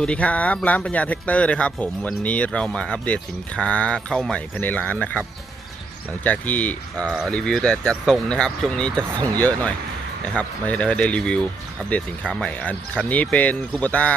วัสดีครับ ร้านปัญญาเทคเตอร์นะครับผมวันนี้เรามาอัปเดตสินค้าเข้าใหม่ภายในร้านนะครับ หลังจากที่รีวิวแต่จัดส่งนะครับ ช่วงนี้จะส่งเยอะหน่อยนะครับ ไม่ได้รีวิวอัปเดตสินค้าใหม่อันคันนี้เป็นคูปต้า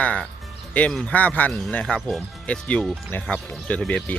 M 5000นะครับผม SU นะครับผมจดทะเบียนปี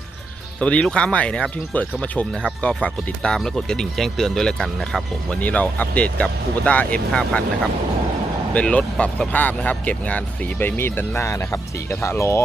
51 สวัสดีลูกค้าใหม่นะครับที่เพิ่งเปิดเข้ามาชมนะครับ ก็ฝากกดติดตามและกดกระดิ่งแจ้งเตือนด้วยแล้วกันนะครับผมวันนี้เราอัปเดตกับคูปต้า M 5000นะครับ เป็นรถปรับสภาพนะครับ เก็บงานสีใบมีดด้านหน้านะครับ สีกระทะล้อ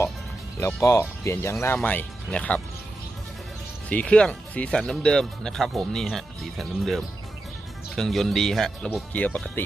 แล้วก็เปลี่ยนยางหน้าใหม่นะครับ สีเครื่องสีสันเดิมๆนะครับ ผมนี่ฮะสีสันเดิมๆเครื่องยนต์ดีฮะระบบเกียร์ปกติ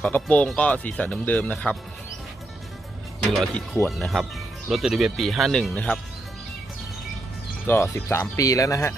ฝากระโปรงก็สีสันเดิมๆนะครับ มีรอยขีดข่วนนะครับรถจดทะเบียนปี 51 นะครับ ก็ 13 ปีแล้วนะฮะ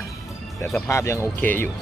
แต่สภาพยังโอเคอยู่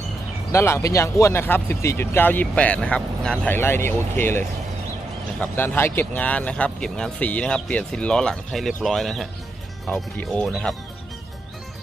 ด้านหลังเป็นยางอ้วนนะครับ 14.928 นะครับ งานไถไล่นี่โอเคเลย นะครับด้านท้ายเก็บงานนะครับ เก็บงานสีนะครับ เปลี่ยนซินล้อหลังให้เรียบร้อยนะฮะเอา PTO นะครับ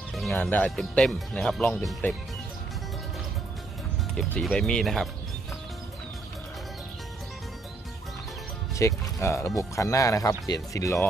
ใช้งานได้เต็มๆนะครับล่องเต็มๆเก็บสีใบมีดนะครับ เช็คระบบคันหน้านะครับ เปลี่ยนซินล้อ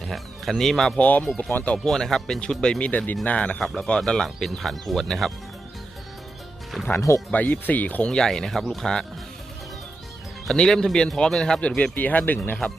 นะฮะคันนี้มาพร้อมอุปกรณ์ต่อพ่วงนะครับ เป็นชุดใบมีดดินหน้านะครับ แล้วก็ด้านหลังเป็นผ่านพวนนะครับ เป็นผ่าน6ใบ24โค้งใหญ่นะครับ ลูกค้า คันนี้เล่มทะเบียนพร้อมเลยนะครับจดทะเบียนปี 51 นะครับ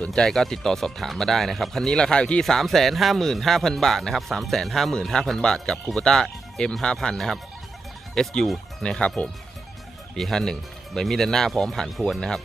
สนใจก็ติดต่อสอบถามมาได้นะครับ คันนี้ราคาอยู่ที่ 355,000 บาทนะครับ 355,000 บาทกับคูปต้า M5000 นะครับ SU นะครับผมปี 51 ใบมีดด้านหน้าพร้อมผ่านพวนนะครับ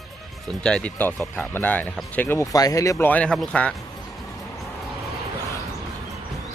สนใจติดต่อสอบถามมาได้นะครับ เช็คระบบไฟให้เรียบร้อยนะครับ ลูกค้า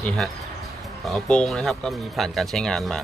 นี่ฮะฝาโปรงนะครับก็มีผ่านการใช้งานมา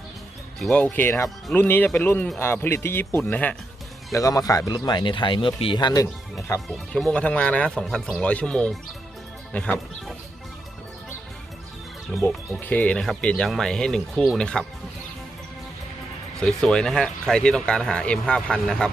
ถือว่าโอเคนะครับ รุ่นนี้จะเป็นรุ่นผลิตที่ญี่ปุ่นนะฮะ แล้วก็มาขายเป็นรุ่นใหม่ในไทยเมื่อปี 51 นะครับผมชั่วโมงการทำงานนะ 2,200 ชั่วโมงนะครับ ระบบโอเคนะครับ เปลี่ยนยางใหม่ให้ 1 คู่นะครับ สวย ๆ นะฮะ ใครที่ต้องการหา M5000 นะครับ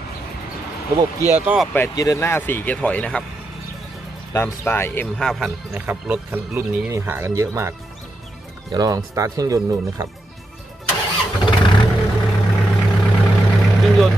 ระบบเกียร์ก็ 8 เกียร์เดินหน้า 4 เกียร์ถอยนะครับ ตามสไตล์ M5000 นะครับ รถรุ่นนี้นี่หากันเยอะมาก เดี๋ยวลองสตาร์ทเครื่องยนต์ดูนะครับ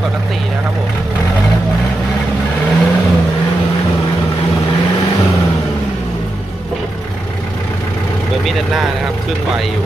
ก่อนต์ปกตินะครับผมเบอร์มิดด้านหน้านะครับ ขึ้นไวอยู่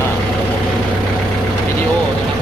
อ่าวิดีโอนะครับ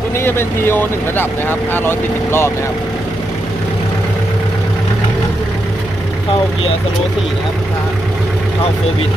ตัวนี้จะเป็น PO หนึ่งระดับนะครับ540รอบนะครับ เข้าเกียร์สโลว์สี่นะครับ เข้าโฟวิน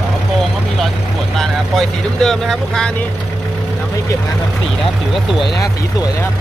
ฝากระโปรงก็มีรอยขีดข่วนมากนะครับ ปล่อยสีเดิมๆนะครับ ลูกค้านี้ทำให้เก็บงานทำสีนะครับถือว่าสวยนะครับสีสวยนะครับ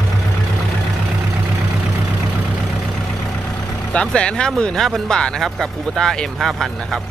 355,000บาทนะครับ กับคูปต้า M 5000นนะครับ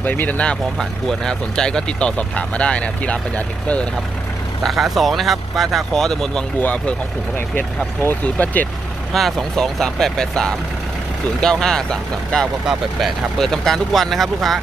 ใบมีดหน้าพร้อมผ่านพวนนะครับ สนใจก็ติดต่อสอบถามมาได้นะครับที่ร้านปัญญาเทคเตอร์นะครับ สาขา2นะครับบ้านทาคอตำบลวังบัวอำเภอของขุนกำแพงเพชรนะครับโทร0 8 7 5 2 2 3 8 8 3 0 9 5 3 3 9 9 9 8 8นะครับเปิดทำการทุกวันนะครับ ลูกค้า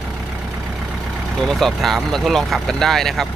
โทรมาสอบถามมาทดลองขับกันได้นะครับ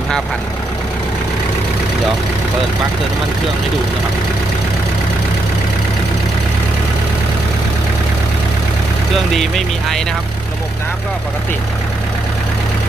M 5000เดี๋ยวเปิดปลั๊กเติมน้ำมันเครื่องให้ดูนะครับ เครื่องดีไม่มีไอนะครับ ระบบน้ำก็ปกติ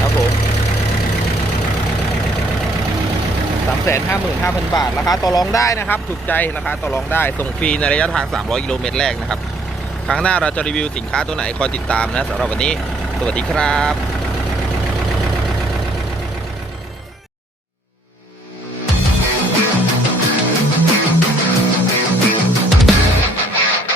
ครับผมสามแสนห้าหมื่นห้าพันบาท ราคาต่อรองได้นะครับ ถูกใจราคาต่อรองได้ ส่งฟรีในระยะทาง 300 กิโลเมตรแรกนะครับ ครั้งหน้าเราจะรีวิวสินค้าตัวไหนคอยติดตามนะสำหรับวันนี้ สวัสดีครับ